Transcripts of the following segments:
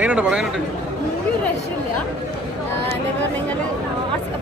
അതിനുണ്ട് പടം പറഞ്ഞാൽ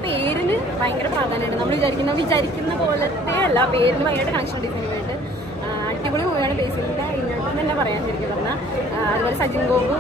പേരിന് ഭയങ്കര പ്രാധാന്യമുണ്ട്. നമ്മൾ വിചാരിക്കുന്ന വിചാരിക്കുന്ന പോലത്തെ അല്ല പേരിന് ഭയങ്കര കണക്ഷൻ ഉണ്ട് സിനിമയായിട്ട് അടിപൊളി മൂവിയാണ് ബേസിലിന്റെ ഇങ്ങോട്ട് തന്നെ പറയാൻ ശരിക്കും പറഞ്ഞാൽ അതുപോലെ സജിൻ ഗോപു.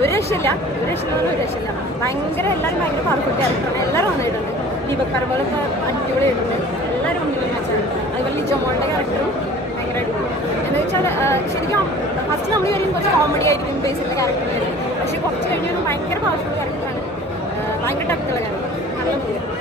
ഒരു രക്ഷയില്ല. ഒരു രക്ഷയില്ല ഒരു രക്ഷയില്ല. ഭയങ്കര എല്ലാവരും ഭയങ്കര പെർഫെക്റ്റ് എല്ലാവരും വന്നിട്ടുണ്ട്. ദീപക് പറമ്പോലൊക്കെ അടിപൊളിയായിട്ടുണ്ട് എല്ലാവരും വന്നിട്ടുണ്ട്. അതുപോലെ ലിജോമോളുടെ ക്യാരക്ടറും ഭയങ്കര അടിപൊളി. എന്ന് വെച്ചാൽ ശരിക്കും ഫസ്റ്റ് നമ്മൾ കുറച്ച് കോമഡി ആയിരിക്കും ബേസിലിന്റെ ക്യാരക്ടർ ഭയങ്കര ടക്കുള്ള ക്യാരക്ടർ നല്ല മൂവിയാണ്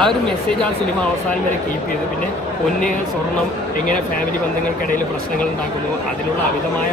ആ ഒരു മെസ്സേജ് ആ സിനിമ അവസാനം വരെ കീപ്പ് ചെയ്തു പിന്നെ പൊന്ന് സ്വർണം എങ്ങനെ ഫാമിലി ബന്ധങ്ങൾക്കിടയിൽ പ്രശ്നങ്ങൾ ഉണ്ടാക്കുന്നു അതിനുള്ള അമിതമായ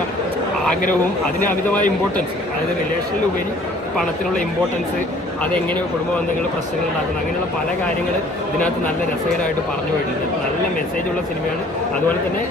ആഗ്രഹവും അതിന് അമിതമായ ഇമ്പോർട്ടൻസ് അതായത് റിലേഷനിലുപരി പണത്തിനുള്ള ഇമ്പോർട്ടൻസ് അതെങ്ങനെ കുടുംബ ബന്ധങ്ങൾ പ്രശ്നങ്ങൾ ഉണ്ടാക്കുന്നു അങ്ങനെയുള്ള പല കാര്യങ്ങൾ ഇതിനകത്ത് നല്ല രസകരമായിട്ട് പറഞ്ഞു പോയിട്ടുണ്ട്. നല്ല മെസ്സേജുള്ള സിനിമയാണ് അതുപോലെ തന്നെ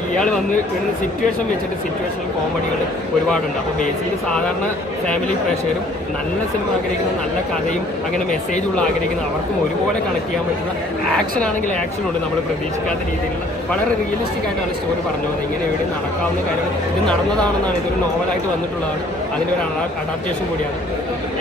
ഇയാൾ വന്ന് വരുന്ന സിറ്റുവേഷൻ വെച്ചിട്ട് സിറ്റുവേഷണൽ കോമഡികൾ ഒരുപാടുണ്ട്. അപ്പോൾ ബേസിക്കലി സാധാരണ ഫാമിലി പ്രേക്ഷകരും നല്ല സിനിമ ആഗ്രഹിക്കുന്ന നല്ല കഥയും അങ്ങനെ മെസ്സേജുള്ള ആഗ്രഹിക്കുന്ന അവർക്കും ഒരുപോലെ കണക്ട് ചെയ്യാൻ പറ്റുന്ന ആക്ഷൻ ആണെങ്കിൽ ആക്ഷൻ ഉണ്ട് നമ്മൾ പ്രതീക്ഷിക്കാത്ത രീതിയിലുള്ള. വളരെ റിയലിസ്റ്റിക് ആയിട്ടാണ് സ്റ്റോറി പറഞ്ഞു പോകുന്നത് ഇങ്ങനെ എവിടെ നടക്കാവുന്ന കാര്യങ്ങൾ ഇത് നടന്നതാണെന്നാണ് ഇതൊരു നോവലായിട്ട് വന്നിട്ടുള്ളതാണ്. അതിന്റെ ഒരു അഡാപ്റ്റേഷൻ കൂടിയാണ്.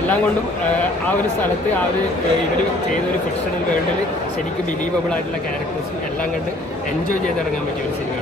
എല്ലാം കൊണ്ടും ആ ഒരു സ്ഥലത്ത് ആ ഒരു ഇവർ ചെയ്ത ഒരു ഫിക്ഷണൽ വേൾഡിൽ ശരിക്കും ബിലീവബിൾ ആയിട്ടുള്ള ക്യാരക്ടേഴ്സും എല്ലാം കണ്ട് എൻജോയ് ചെയ്തിറങ്ങാൻ പറ്റിയ ഒരു സിനിമയാണ്